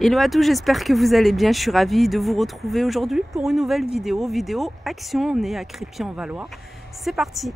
Hello à tous, j'espère que vous allez bien. Je suis ravie de vous retrouver aujourd'hui pour une nouvelle vidéo. Vidéo action, on est à Crépy en Valois. C'est parti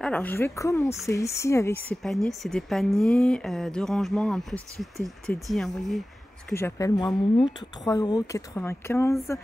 Alors je vais commencer ici avec ces paniers. C'est des paniers euh, de rangement un peu style Teddy, hein, vous voyez ce que j'appelle moi moumoute, 3,95€.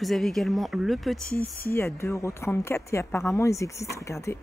Vous avez également le petit ici à 2,34€ et apparemment ils existent, regardez,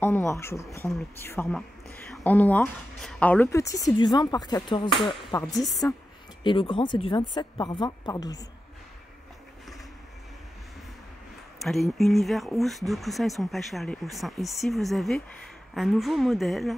en noir. Je vais vous prendre le petit format en noir. Alors le petit c'est du 20 par 14 par 10 et le grand c'est du 27 par 20 par 12. Allez, univers housse, deux coussins, ils sont pas chers les housses. Ici vous avez un nouveau modèle.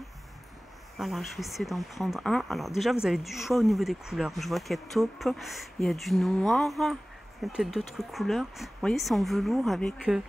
Alors je vais essayer d'en prendre un. Alors déjà vous avez du choix au niveau des couleurs. Je vois qu'il y a taupe, il y a du noir, il y a peut-être d'autres couleurs. Vous voyez c'est en velours avec euh,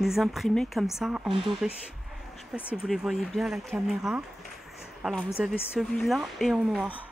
des imprimés comme ça en doré. Je sais pas si vous les voyez bien à la caméra. Alors vous avez celui-là et en noir.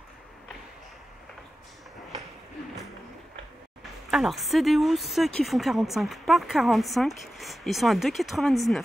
Alors c'est des housses qui font 45 par 45. Ils sont à 2,99.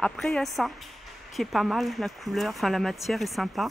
Après il y a ça qui est pas mal. La couleur, enfin la matière est sympa.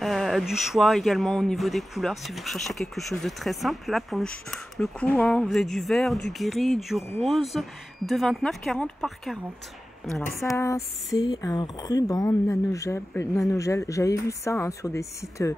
Euh, du choix également au niveau des couleurs si vous cherchez quelque chose de très simple. Là pour le, coup, hein, vous avez du vert, du gris, du rose, de 29, 40 par 40. Alors ça, c'est un ruban nanogel. Euh, nanogel. J'avais vu ça hein, sur des sites euh,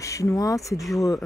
chinois. C'est du, euh,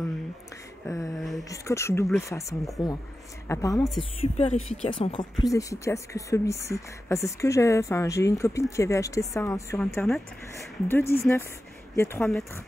du scotch double face en gros. Hein. Apparemment, c'est super efficace, encore plus efficace que celui-ci. C'est ce que j'ai. Enfin, j'ai une copine qui avait acheté ça hein, sur internet. 2,19. Il y a 3 mètres.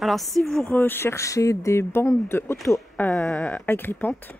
Alors, si vous recherchez des bandes auto-agrippantes,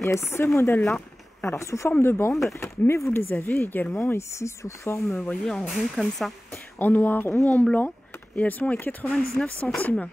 il y a ce modèle-là alors sous forme de bande, mais vous les avez également ici sous forme, voyez, en rond comme ça, en noir ou en blanc, et elles sont à 99 centimes.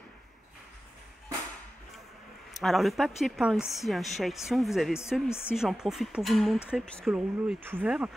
Alors le papier peint ici hein, chez Action, vous avez celui-ci, j'en profite pour vous le montrer puisque le rouleau est ouvert.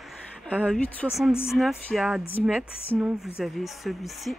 8,79 euh, il y a 10 mètres, sinon vous avez celui-ci.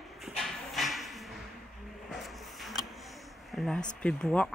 L'aspect bois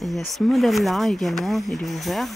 il y a ce modèle là également, il est ouvert.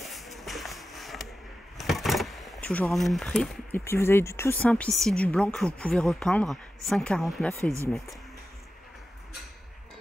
Toujours au même prix. Et puis vous avez du tout simple ici, du blanc que vous pouvez repeindre. 5,49 et 10 mètres.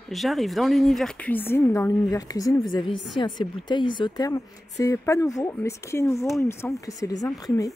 J'arrive dans l'univers cuisine. Dans l'univers cuisine, vous avez ici hein, ces bouteilles isothermes. C'est pas nouveau, mais ce qui est nouveau, il me semble que c'est les imprimés.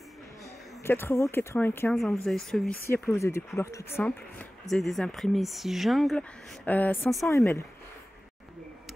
4,95€, hein, vous avez celui-ci. Après, vous avez des couleurs toutes simples. Vous avez des imprimés ici jungle. 500 euh, ml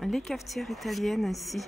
les cafetières italiennes ici.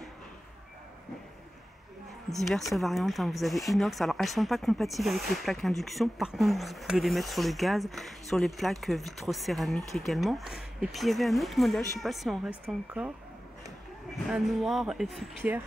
Diverses variantes, hein. vous avez inox. Alors elles sont pas compatibles avec les plaques induction. Par contre, vous pouvez les mettre sur le gaz, sur les plaques vitrocéramiques également. Et puis il y avait un autre modèle, je sais pas si on reste encore. Un noir effet pierre.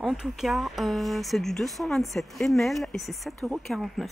En tout cas, euh, c'est du 227 ml et c'est 7,49€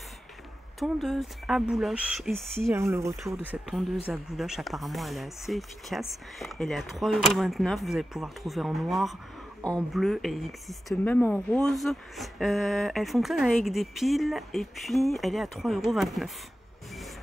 tondeuse à bouloche. Ici, hein, le retour de cette tondeuse à bouloche, apparemment, elle est assez efficace. Elle est à 3,29€. Vous allez pouvoir trouver en noir, en bleu et il existe même en rose. Euh, elle fonctionne avec des piles et puis elle est à 3,29€.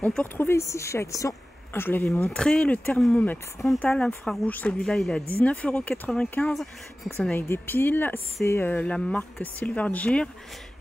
On peut retrouver ici chez Action je l'avais montré, le thermomètre frontal infrarouge, celui-là il est à 19,95€, fonctionne avec des piles, c'est euh, la marque Silvergear.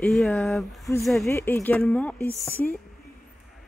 Et euh, vous avez également ici,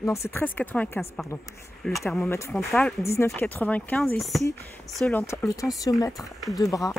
non c'est 13,95€ pardon, le thermomètre frontal, 19,95€ ici, le tensiomètre de bras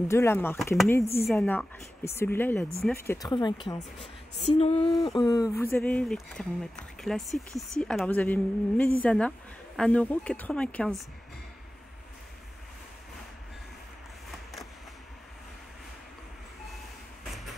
de la marque Medizana, et celui-là il à 19,95€. Sinon, euh, vous avez les thermomètres classiques ici. Alors, vous avez Medizana, 1,95€.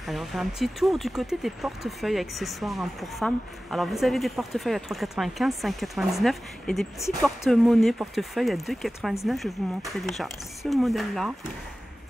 Allez, on fait un petit tour du côté des portefeuilles accessoires hein, pour femmes. Alors, vous avez des portefeuilles à 3,95, 5,99 et des petits porte-monnaies portefeuilles à 2,99. Je vais vous montrer déjà ce modèle-là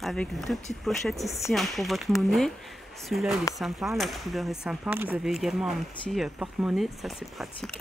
avec deux petites pochettes ici hein, pour votre monnaie. Celui-là, il est sympa, la couleur est sympa. Vous avez également un petit euh, porte-monnaie, ça c'est pratique.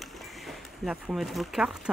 Là, pour mettre vos cartes.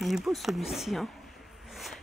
Il est beau celui-ci. Hein.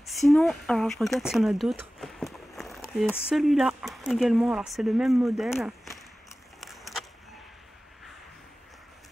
Sinon, alors je regarde s'il y en a d'autres. Il y a celui-là également. Alors c'est le même modèle.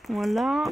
Voilà.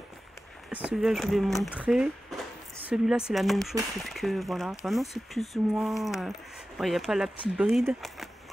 Celui-là, je vous l'ai montré. Celui-là, c'est la même chose, sauf que voilà. Enfin, non, c'est plus ou moins. Euh, il n'y a pas la petite bride.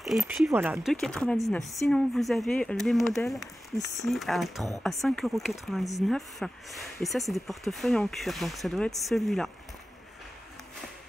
Et puis voilà, 2,99. Sinon, vous avez les modèles ici à, 3, à 5,99€. Et ça, c'est des portefeuilles en cuir. Donc ça doit être celui-là.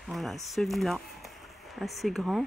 Voilà, celui-là. Assez grand.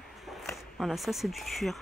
Voilà, ça c'est du cuir.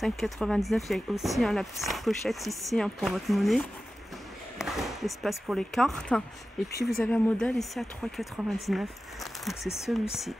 5,99. Il y a aussi hein, la petite pochette ici hein, pour votre monnaie. Espace pour les cartes. Et puis vous avez un modèle ici à 3,99. Donc c'est celui-ci.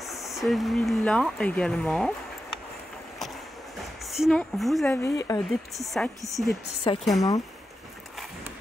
Celui-là également. Sinon, vous avez euh, des petits sacs ici, des petits sacs à main.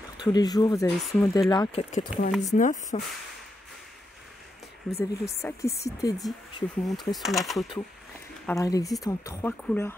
Pour tous les jours, vous avez ce modèle-là, 4,99. Vous avez le sac ici Teddy. Je vais vous montrer sur la photo. Alors, il existe en trois couleurs.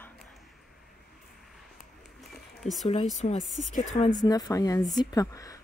Et ceux-là, ils sont à 6,99. Hein. Il y a un zip.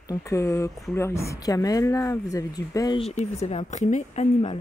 Donc, euh, couleur ici camel. Vous avez du beige et vous avez imprimé animal.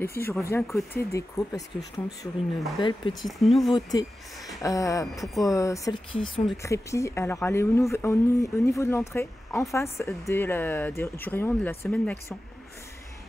Les filles, je reviens côté déco parce que je tombe sur une belle petite nouveauté euh, pour euh, celles qui sont de Crépy. Alors, elle est au, niveau de l'entrée, en face du rayon de la semaine d'action.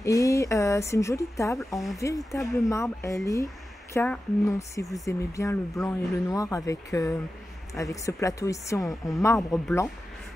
Et euh, c'est une jolie table en véritable marbre. Elle est canon si vous aimez bien le blanc et le noir avec, avec ce plateau ici en marbre blanc.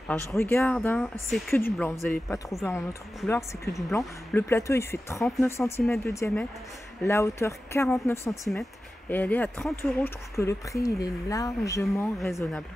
Alors je regarde, hein, c'est que du blanc, vous n'allez pas trouver en autre couleur, c'est que du blanc. Le plateau il fait 39 cm de diamètre, la hauteur 49 cm et elle est à 30 euros. Je trouve que le prix il est largement raisonnable.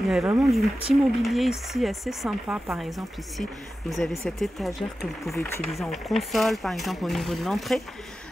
Il y a vraiment du petit mobilier ici assez sympa. Par exemple ici vous avez cette étagère que vous pouvez utiliser en console par exemple au niveau de l'entrée.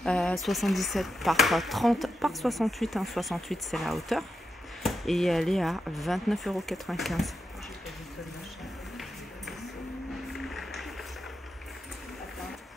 77 euh, par 30 par 68, 68 c'est la hauteur et elle est à 29,95€.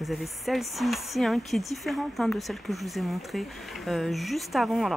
Vous avez celle-ci ici hein, qui est différente hein, de celle que je vous ai montrée euh, juste avant.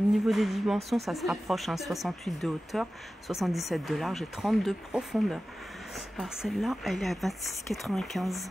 Niveau des dimensions, ça se rapproche. Hein, 68 de hauteur, 77 de large et 32 de profondeur. Alors celle-là, elle est à 26,95.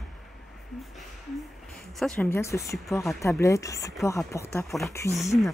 Ça, j'aime bien ce support à tablette ou support à portable pour la cuisine.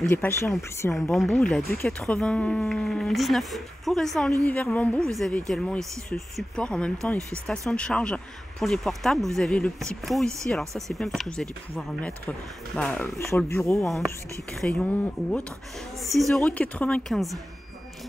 Il n'est pas cher en plus, il est en bambou, il est à 2,99. Pour rester dans l'univers bambou, vous avez également ici ce support. En même temps, il fait station de charge pour les portables. Vous avez le petit pot ici. Alors ça, c'est bien parce que vous allez pouvoir mettre bah, sur le bureau hein, tout ce qui est crayon ou autre. 6,95€.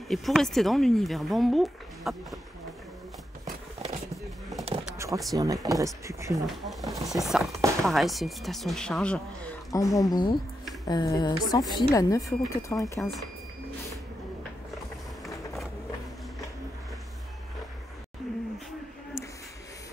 Et pour rester dans l'univers bambou, hop. Je crois que s'il y en a, il reste plus qu'une. C'est ça. Pareil, c'est une station de charge en bambou. Euh, sans fil à 9,95€.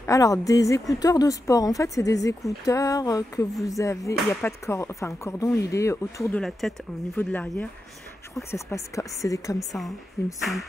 Alors, des écouteurs de sport. En fait, c'est des écouteurs euh, que vous avez. Il n'y a pas de cordon. Enfin, un cordon, il est autour de la tête, au niveau de l'arrière. Je crois que ça se passe. C'est comme ça, hein, il me semble.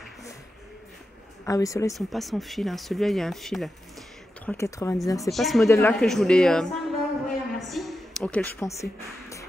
Ah oui, ceux-là, ils sont pas sans fil. Hein. Celui-là, il y a un fil. 3,99. C'est pas ce modèle-là que je voulais. Euh, auquel je pensais.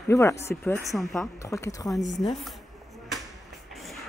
Mais voilà, c'est peut être sympa. 3,99.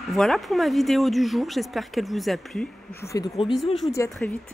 Voilà pour ma vidéo du jour. J'espère qu'elle vous a plu. Je vous fais de gros bisous et je vous dis à très vite.